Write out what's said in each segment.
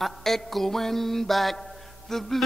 are echoing back the blues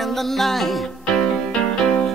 in the night.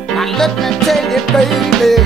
Now let me tell you, baby,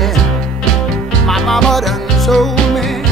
my mama done told me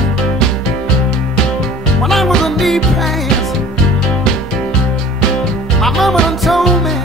when I was in knee pants. My mama done told me,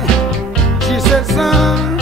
she said, son,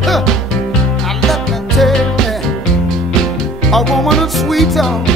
now let me tell you, a woman of sweet talk give you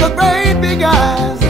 the great big eyes.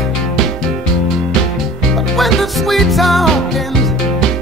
But when the sweet talking's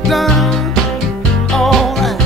done, alright,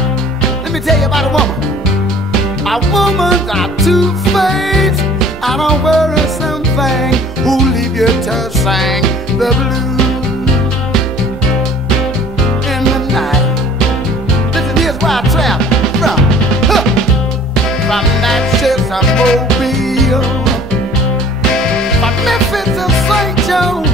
let me tell you about a woman. A woman got two faced and a worrisome thing who leave you to sing the blues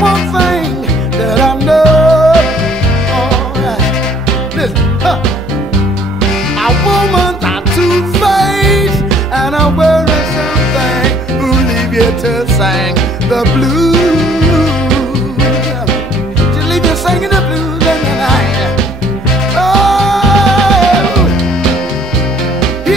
one thing that I know. All right, listen, huh.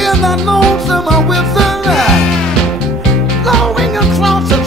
Hear that lonesome whistle blowing across the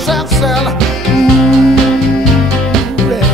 yeah.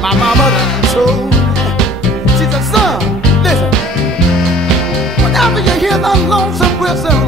my mama told me. She said, son, listen. Whenever you hear that lonesome whistle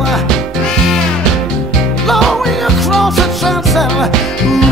blowing across the sunset. Ooh.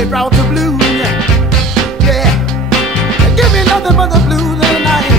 they brought the blues. Yeah, give me nothing but the blues night.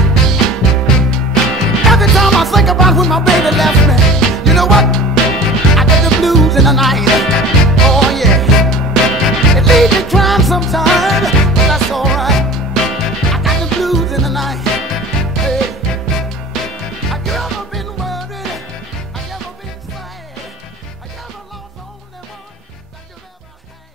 Every time I think about when my baby left me, you know what? I get the blues in the night. Oh yeah, it leaves me crying sometimes.